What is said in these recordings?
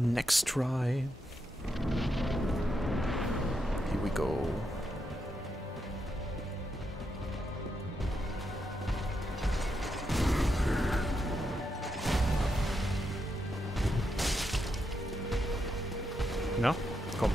Next try. Here we go. Na, komm.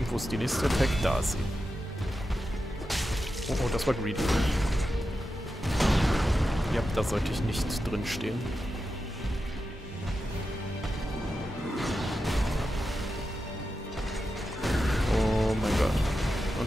Und wo ist die nächste Attack? Da ist sie. Oh, oh, das war greedy. Ja, da sollte ich nicht drin stehen.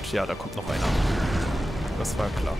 Und ja, da kommt noch einer. Das war klar.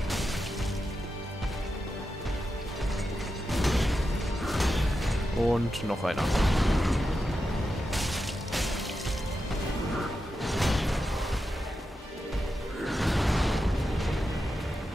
Und noch einer.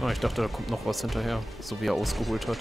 Ah, ich dachte, da kommt noch was hinterher, so wie er ausgeholt hat.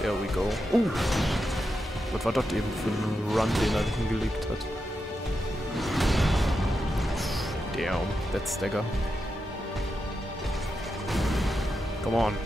There we go. Uh! Was war das eben für ein Run, den er hingelegt hat? Damn, that Stagger. Come on.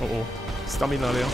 Oh oh. Stamina leer.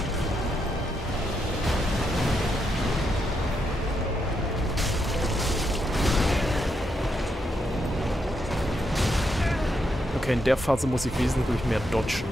Okay, in der Phase muss ich wesentlich mehr dodgen.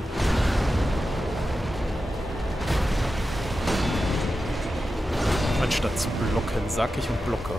Anstatt zu blocken, sag ich und blocke.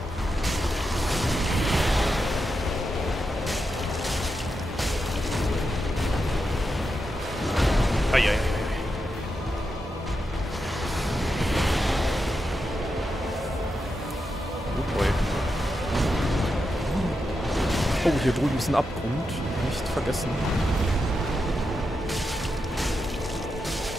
Oh, hier drüben ist ein Abgrund. Nicht vergessen.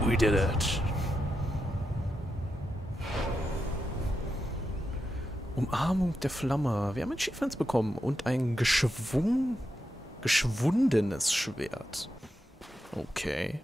We did it. Umarmung der Flamme. Wir haben ein Schiefens bekommen und ein geschwung, geschwundenes Schwert. Okay.